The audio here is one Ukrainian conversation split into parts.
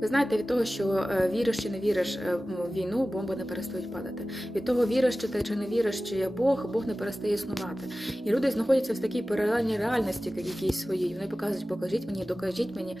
Ви знаєте, від того, що е, віриш чи не віриш е, в війну, бомби не перестають падати. Від того, віриш чи ти чи не віриш, чи є Бог, Бог не перестає існувати. І люди знаходяться в такій паралельній реальності, як якійсь своїй. Вони показують, покажіть мені, докажіть мені.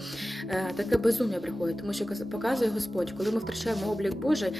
Е, Таке безум'я приходить, тому що показує Господь, коли ми втрачаємо облік Божий,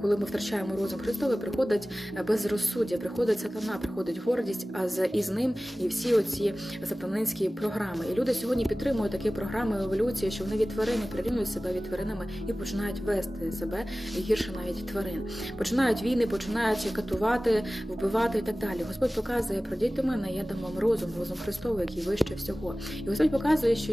коли ми втрачаємо розум Христовий, приходить безрозсуддя, приходить сатана, приходить гордість, а з із ним і всі оці сатанинські програми. І люди сьогодні підтримують такі програми еволюції, що вони від тварин прирівнюють себе від тваринами і починають вести себе гірше навіть тварин. Починають війни, починають катувати, вбивати і так далі. Господь показує, пройдіть до мене, я дам вам розум, розум Христовий, який вище всього. І Господь показує, що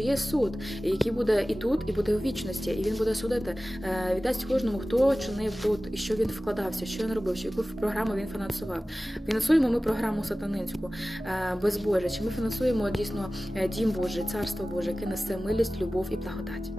є суд, який буде і тут, і буде у вічності, і він буде судити, е, віддасть кожному, хто чинив тут, і що він вкладався, що він робив, що яку програму він фінансував. Фінансуємо ми програму сатанинську е, безбожа, чи ми фінансуємо дійсно е, дім Божий, царство Боже, яке несе милість, любов і благодать.